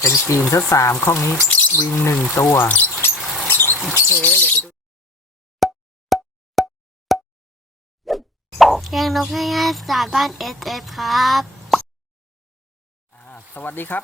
เป็นกรีนซะสามข้องนี้วิงหนึ่งตัวโอเคเดี๋ยวไปดูเลี้ยงนกง่ายๆสไตล์บ้าน SF ครับอ่าสวัสดีครับ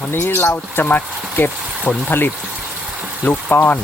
วันนี้เราจะมาเก็บผลผลิต ลูกป้อน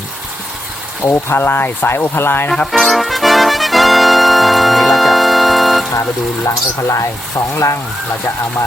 โอพาลาย สายโอพาลายนะครับอ่าวันนี้เราจะพาไปดูลังโอพาลายสองลัง เราจะเอามา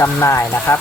จำหน่ายนะครับ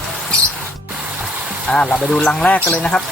อ่าเราไปดูลังแรกกันเลยนะครับ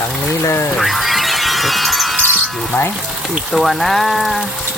ลังนี้เลย อยู่ไหมกี่ตัวนะ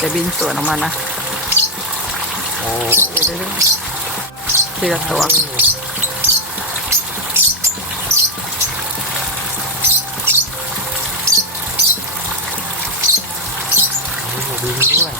จะบินสวนออกมานะโอ้เดี๋ยวเดี๋ยวเดี๋ยวทีละตัวมีหัวบินด้วย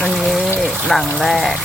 อันนี้หลังแรก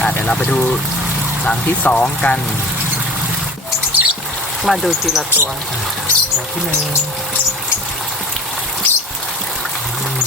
อะเดี๋ยวเราไปดูหลังที่สองกันมาดูทีละตัวหลังที่หนึ่งอืม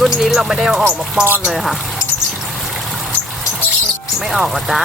รุ่นนี้เราไม่ได้เอาออกมาป้อนเลยค่ะ ไม่ออกเหรอจ๊ะ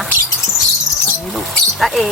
อันนี้ลูกตาเอ๋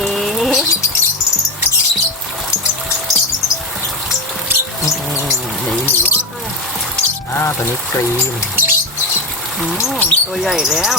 หนีหนีอ่าตัวนี้กรีนอืมตัวใหญ่แล้ว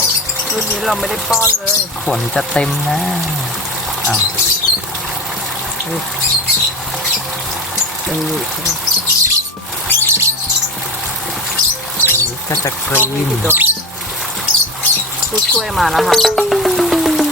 รุ่นนี้เราไม่ได้ป้อนเลยขนจะเต็มนะอ้าวยังอยู่ใช่ไหมตัวนี้ก็จะกรีมีนกี่ตัวผู้ช่วยมาแล้วค่ะ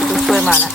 ผู้ช่วยมาแล้ว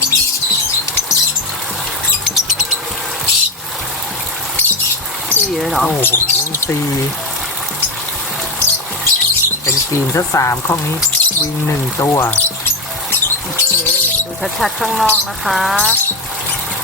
เลยเหรอโอ้โหสี่เป็นกรีนซะสามข้องนี้ วิงหนึ่งตัวโอเคดูชัดๆข้างนอกนะคะ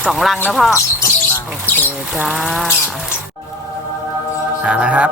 สองลังนะพ่อสองลังโอเคจ้าอ่านะครับ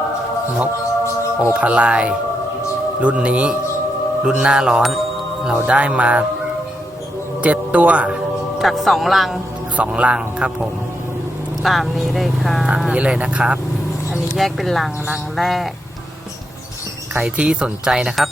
นกโอพาลายรุ่นนี้ รุ่นหน้าร้อน เราได้มาเจ็ดตัว จากสองลังสองลังครับผม ตามนี้เลยค่ะ ตามนี้เลยนะครับ อันนี้แยกเป็นลังลังแรก ใครที่สนใจนะครับ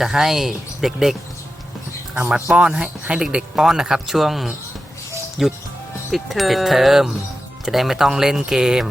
จะให้เด็กๆเอามาป้อนให้ให้เด็ก ๆ ป้อนนะครับ ช่วงหยุดปิดเทอมปิดเทอม จะได้ไม่ต้องเล่นเกม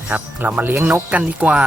นะครับ เรามาเลี้ยงนกกันดีกว่า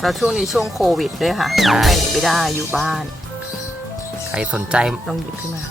แล้วช่วงนี้ช่วงโควิดด้วยค่ะใช่ไปไหนไม่ได้อยู่บ้าน ใครสนใจต้องหยิบขึ้นมา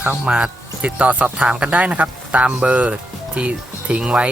เข้ามาติดต่อสอบถามกันได้นะครับ ตามเบอร์ ที่ทิ้งไว้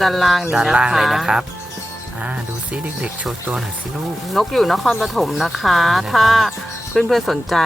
ด้านล่างนี้ด้านนะคะล่างเลยนะครับอ่าดูซิเด็กๆโชว์ตัวหน่อยสิลูกนกอยู่นครปฐมนะคะนี่นะครับถ้าเพื่อนๆสนใจ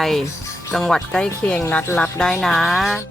จังหวัดใกล้เคียงนัดรับได้นะ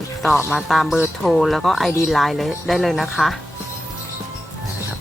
ติดต่อมาตามเบอร์โทรแล้วก็ ID ไลน์เลยได้เลยนะคะนะครับ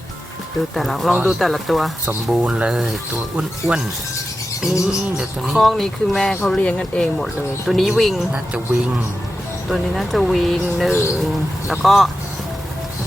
ดูแต่ละลองดูแต่ละตัว สมบูรณ์เลยตัวอ้วนๆนี่เดี๋ยวตัวนี้คอกนี้คือแม่เขาเลี้ยงกันเองหมดเลย ตัวนี้วิงน่าจะวิง ตัวนี้น่าจะวิงหนึ่งแล้วก็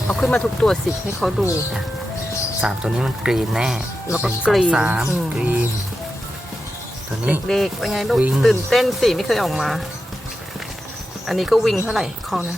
เอาขึ้นมาทุกตัวสิให้เขาดู สามตัวนี้มันกรีนแน่แล้วก็หนึ่งกรีนสองสามอืม กรีน ตัวนี้ เด็กๆเป็นไงลูกวิงตื่นเต้นสิไม่เคยออกมา อันนี้ก็วิงเท่าไหร่คอกนะ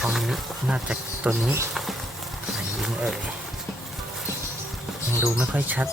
ตัวนี้น่าจะตัวนี้ไหนวิงเอ่ยยังดูไม่ค่อยชัด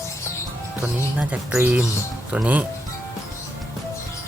ตัวนี้น่าจะกรีน ตัวนี้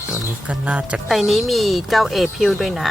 ตัวนี้ก็น่าจะในนี้มีเจ้าเอพิวด้วยนะ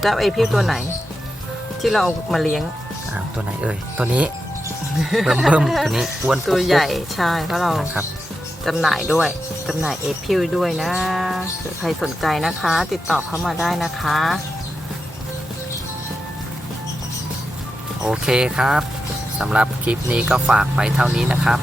เจ้าเอพิวตัวไหน ที่เราเอามาเลี้ยงอ่าตัวไหนเอ่ย ตัวนี้ เบิ่มเบิ่มตัวนี้อ้วนตัวใหญ่ใช่เพราะเรานะครับ จำหน่ายด้วยจำหน่ายเอพิวด้วยนะเผื่อใครสนใจนะคะ ติดต่อเข้ามาได้นะคะ โอเคครับสำหรับคลิปนี้ก็ฝากไปเท่านี้นะครับ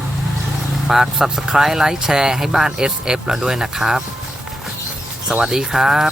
ฝาก subscribe ไลค์แชร์ให้บ้าน SF เราด้วยนะครับ สวัสดีครับ